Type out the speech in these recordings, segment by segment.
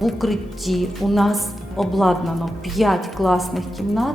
В укритті у нас обладнано 5 класних кімнат,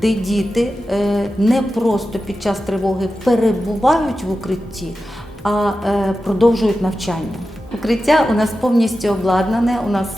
де діти е, не просто під час тривоги перебувають в укритті, а е, продовжують навчання. Укриття у нас повністю обладнане. У нас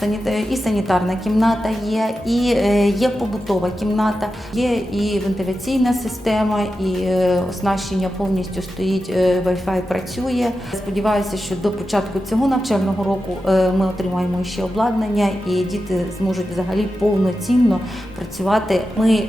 і санітарна кімната є, і е, є побутова кімната, є і вентиляційна система, і е, оснащення повністю стоїть. е, Wi-Fi працює. Сподіваюся, що до початку цього навчального року ми отримаємо ще обладнання, і діти зможуть взагалі повноцінно працювати. Ми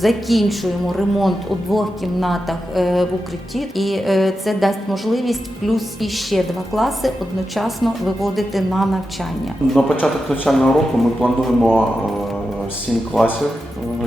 закінчуємо ремонт у двох кімнатах в укритті, і це дасть можливість плюс іще два класи одночасно виводити на навчання. На початок навчального року ми плануємо е, сім класів,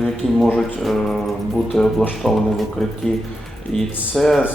е, які можуть е, бути облаштовані в укритті. І це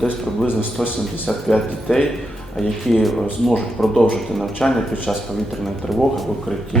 десь приблизно 175 дітей, які зможуть продовжити навчання під час повітряної тривоги в укритті,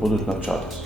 будуть навчатися.